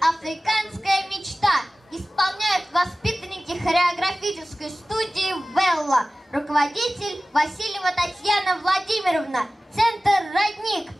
«Африканская мечта» исполняют воспитанники хореографической студии «Велла», руководитель Васильева Татьяна Владимировна, Центр «Родник».